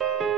two,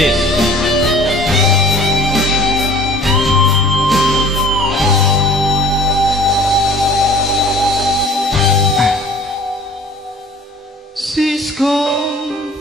this. She's gone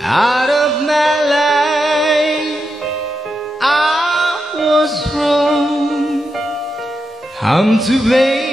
out of my life. I was wrong. I'm to blame.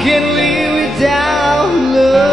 I can't live without love.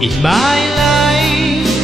In my life,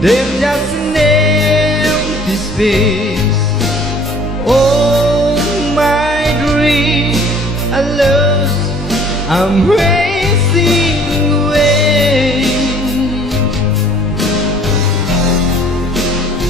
there's just an empty space. All my dreams are lost. I'm racing away.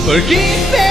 Forgive me,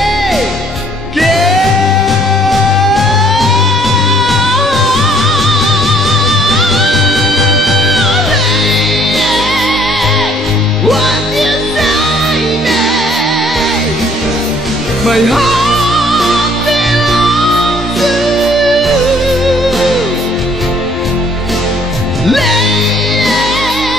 My heart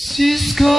She's gone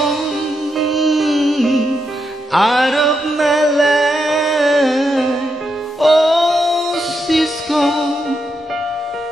out of my life. Oh, she's gone.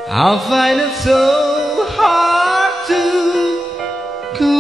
I find it so hard to go.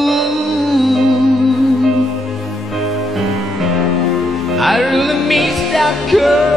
I really miss that girl,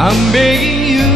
I'm begging you.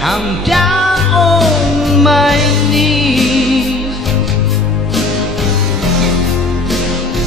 I'm down on my knees.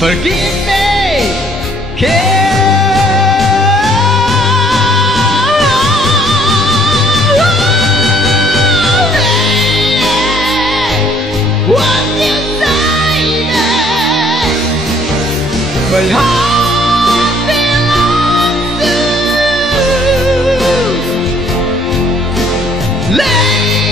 Forgive me,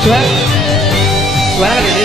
Suara Suara gitu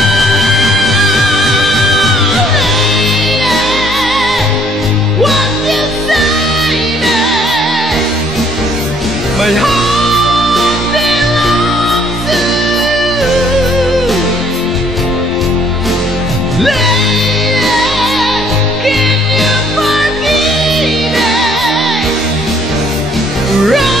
Run!